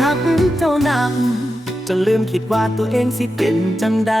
หักเจ้านำจะลืมคิดว่าตัวเองสิเป็นจังใด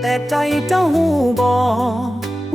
แต่ใจเจ้าหูบอ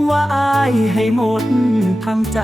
ว่าอายให้หมดทั้งใจ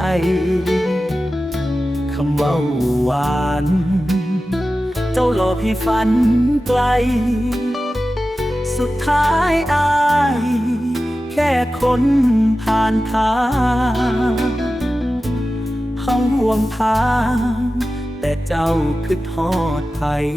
คำเว่าหวาน เจ้าหลอกให้ฝันไกล สุดท้ายอายแค่คนผ่านทางเขาห่วงทาง แต่เจ้าคือทอดไทย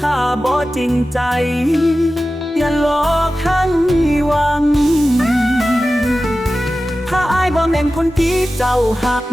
ถ้าบ่จริงใจ อย่าหลอกให้หวัง ถ้าอายบ่แม่นคนที่เจ้าหัก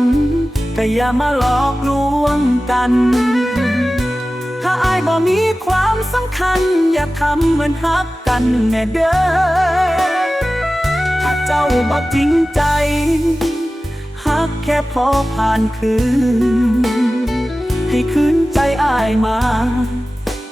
ก็อย่ามาหลอกลวงกัน ถ้าอายบ่มีความสำคัญ อย่าทำเหมือนฮักกันแน่เด้อ ถ้าเจ้าบ่จริงใจ แค่พอผ่านคืน ให้คืนใจอายมา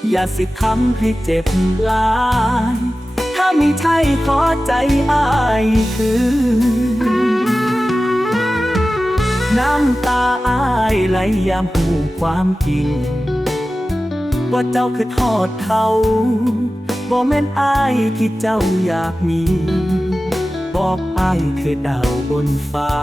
อย่าสิทำให้เจ็บลาย ถ้าไม่ใช่ขอใจอายคืน น้ำตาอายไหลยามผูความจริง ว่าเจ้าคือทอดเขาบ่แม่นอายที่เจ้าอยากมี บอกอายคือดาวบนฟ้า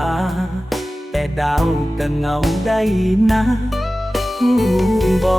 แต่ดาวก็เงาได้นะบอ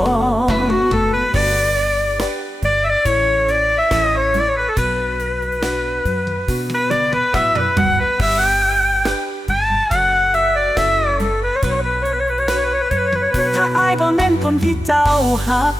ถ้าอายบ่แม่นคนที่เจ้าหัก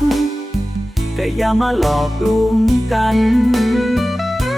ก็อย่ามาหลอกลวงกัน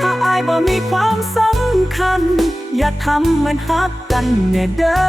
ถ้าอายบ่มีความสำคัญ อย่าทำเหมือนฮักกันแน่เด้อ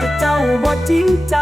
ถ้าเจ้าบ่จริงใจ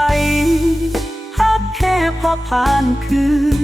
ฮักแค่พอผ่านคืน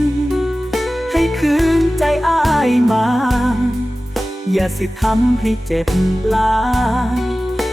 ให้คืนใจอายมา อย่าสิทำให้เจ็บลาย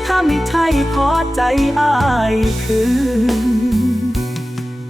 ถ้าไม่ใช่ขอใจอายคืน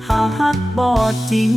หาฮักบอจริง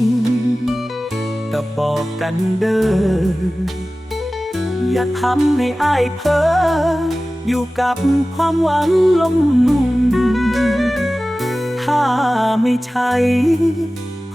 ก็บอกกันเด้อ อย่าทำให้อายเพ้อ อยู่กับความหวังลมถ้าไม่ใช่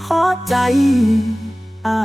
ขอใจอา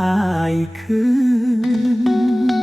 ยคืน